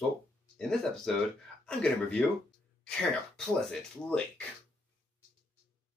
So, in this episode, I'm going to review Camp Pleasant Lake.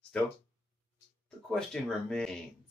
Still, the question remains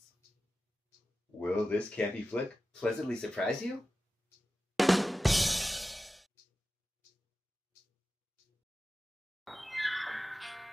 Will this campy flick pleasantly surprise you?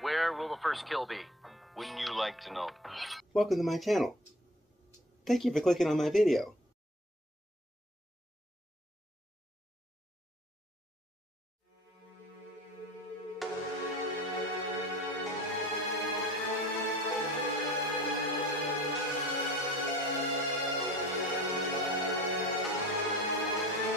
Where will the first kill be? Wouldn't you like to know? Welcome to my channel. Thank you for clicking on my video.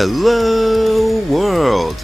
Hello, world!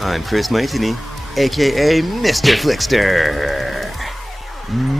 I'm Chris Majtenyi, aka Mr. Flixter.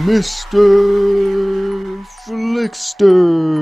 Mr. Flixter.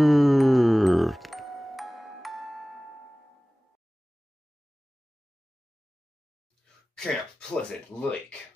Camp Pleasant Lake.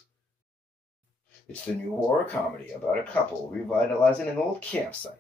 It's the new horror comedy about a couple revitalizing an old campsite,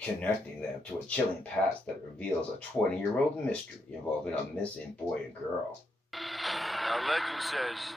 connecting them to a chilling past that reveals a 20 year old mystery involving a missing boy and girl. Now, legend says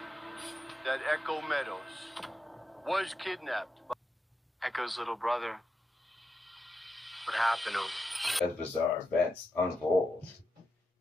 that Echo Meadows was kidnapped by Echo's little brother. What happened to him? As bizarre events unfold,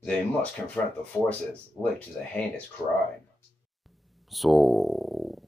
they must confront the forces linked to the heinous crime. So,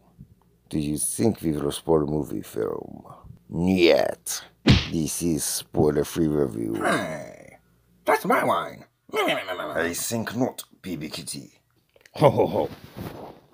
do you think we will spoil a movie film? Yet. This is spoiler free review. Hey, that's my wine. I think not, baby kitty. Ho ho ho.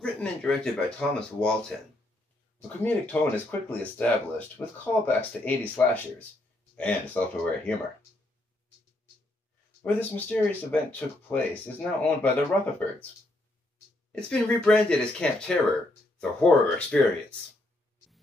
Written and directed by Thomas Walton, the comedic tone is quickly established with callbacks to 80 slashers and self aware humor. Where this mysterious event took place is now owned by the Rutherfords. It's been rebranded as Camp Terror, the horror experience.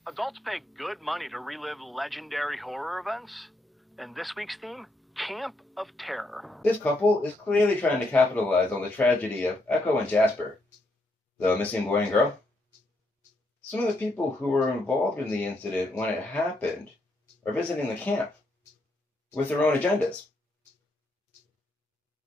Adults pay good money to relive legendary horror events. And this week's theme Camp of Terror. This couple is clearly trying to capitalize on the tragedy of Echo and Jasper, the missing boy and girl. Some of the people who were involved in the incident when it happened are visiting the camp, with their own agendas.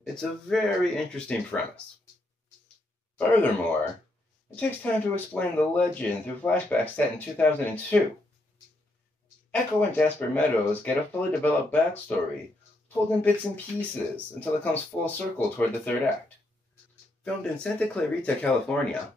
It's a very interesting premise. Furthermore, it takes time to explain the legend through flashbacks set in 2002. Echo and Jasper Meadows get a fully developed backstory, told in bits and pieces until it comes full circle toward the third act. Filmed in Santa Clarita, California,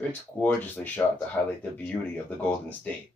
it's gorgeously shot to highlight the beauty of the Golden State,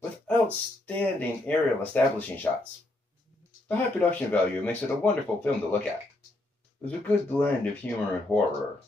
with outstanding aerial establishing shots. The high production value makes it a wonderful film to look at. There's a good blend of humor and horror.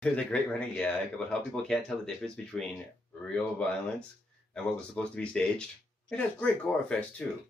There's a great running gag about how people can't tell the difference between real violence and what was supposed to be staged. It has great gore effects too,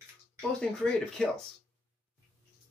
boasting creative kills.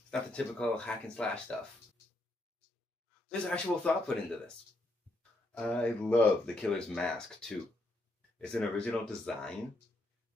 It's not the typical hack and slash stuff. There's actual thought put into this. I love the killer's mask too. It's an original design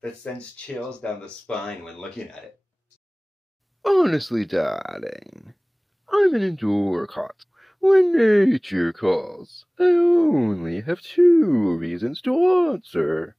that sends chills down the spine when looking at it. Honestly, darling, I'm an indoor cat. When nature calls, I only have two reasons to answer.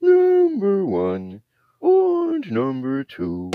Number one and number two.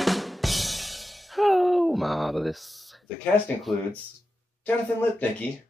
How marvelous. The cast includes Jonathan Lipnicki,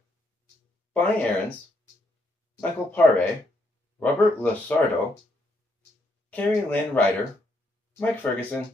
Bonnie Aarons, Michael Paré, Robert LaSardo, Carrie Lynn Ryder, Mike Ferguson,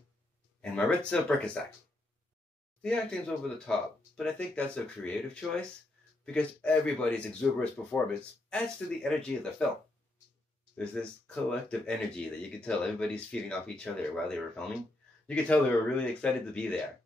and Maritza Brickasack. The acting's over the top, but I think that's a creative choice because everybody's exuberant performance adds to the energy of the film. There's this collective energy that you could tell everybody's feeding off each other while they were filming. You could tell they were really excited to be there.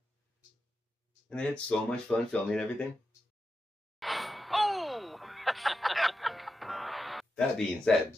And they had so much fun filming everything. Oh! That being said,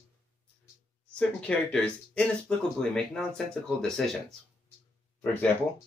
certain characters inexplicably make nonsensical decisions. For example,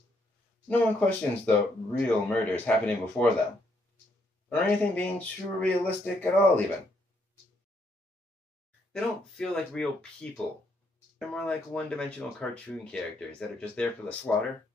no one questions the real murders happening before them, or anything being too realistic at all, even. They don't feel like real people. They're more like one dimensional cartoon characters that are just there for the slaughter.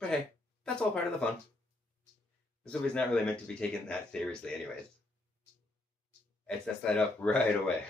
But hey, that's all part of the fun. This movie's not really meant to be taken that seriously, anyways. It sets that up right away.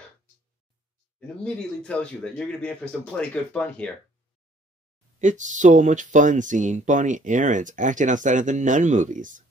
It immediately tells you that you're going to be in for some bloody good fun here. It's so much fun seeing Bonnie Aarons acting outside of the Nun movies.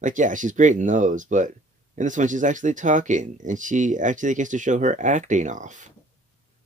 Like, yeah, she's great in those, but in this one, she's actually talking, and she actually gets to show her acting off.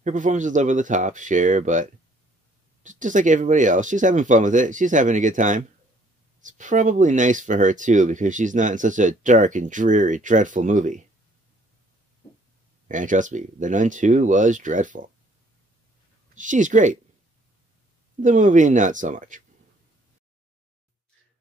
Her performance is over the top, sure, but just like everybody else, she's having fun with it. She's having a good time. It's probably nice for her, too, because she's not in such a dark and dreary, dreadful movie. And trust me, The Nun 2 was dreadful. She's great. The movie, not so much.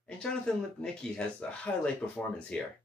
And Jonathan Lipnicki has a highlight performance here.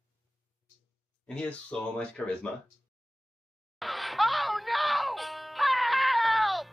And he has so much charisma. Oh no! Help!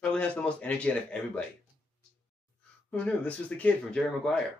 Probably has the most energy out of everybody. Who knew this was the kid from Jerry Maguire?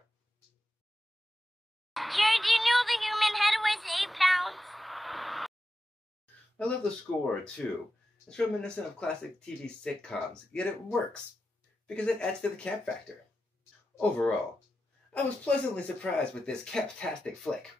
Jerry, do you know the human head weighs eight pounds? I love the score too. It's reminiscent of classic TV sitcoms, yet it works because it adds to the camp factor. Overall, I was pleasantly surprised with this captastic flick.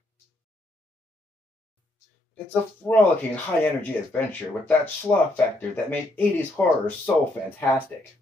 It's a frolicking, high energy adventure with that schlock factor that made 80s horror so fantastic.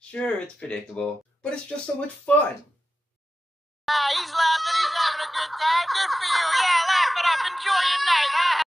Sure, it's predictable, but it's just so much fun. Ah, he's laughing. He's having a good time. Good for you. Yeah, laugh it up. Enjoy your night. Ah.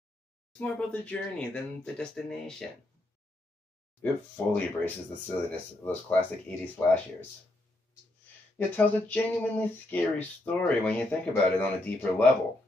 It's more about the journey than the destination. It fully embraces the silliness of those classic 80s slashers. It tells a genuinely scary story when you think about it on a deeper level.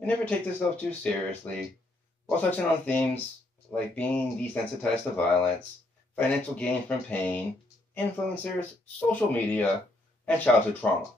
It never takes itself too seriously, while touching on themes like being desensitized to violence, financial gain from pain, influencers, social media, and childhood trauma.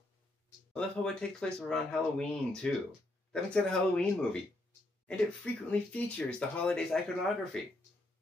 I love how it takes place around Halloween, too. That makes it a Halloween movie. And it frequently features the holidays iconography.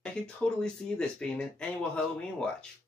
I can totally see this being an annual Halloween watch.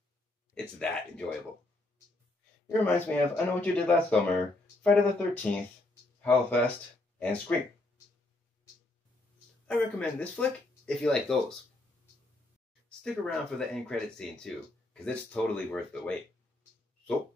It's that enjoyable. It reminds me of I Know What You Did Last Summer, Friday the 13th, Hell Fest, and Scream. I recommend this flick if you like those. Stick around for the end credit scene too, because it's totally worth the wait. So,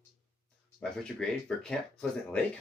my future grade for Camp Pleasant Lake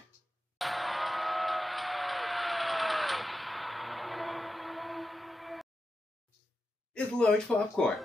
is large popcorn.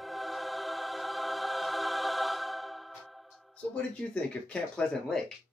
So, what did you think of Camp Pleasant Lake?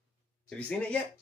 Have you seen it yet?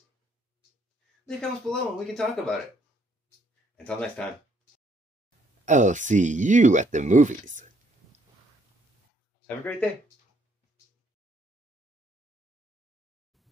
Leave comments below and we can talk about it. Until next time. I'll see you at the movies. Have a great day.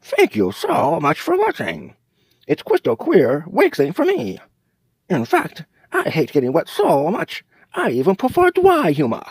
Thank you so much for watching. It's crystal clear waxing for me. In fact, I hate getting wet so much, I even prefer dry humor.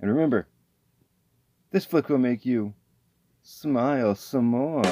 And remember, this flick will make you smile some more.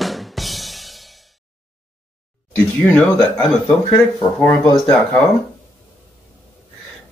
Did you know that I'm a film critic for HorrorBuzz.com?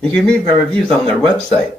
You can read my reviews on their website,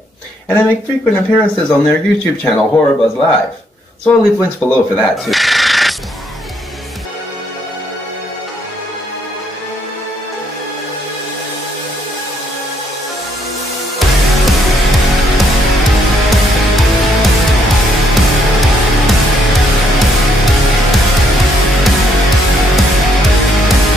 and I make frequent appearances on their YouTube channel, HorrorBuzz Live. So I'll leave links below for that too.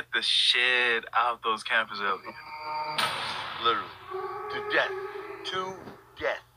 Scared the shit out of those campers earlier. Literally. To death. To death.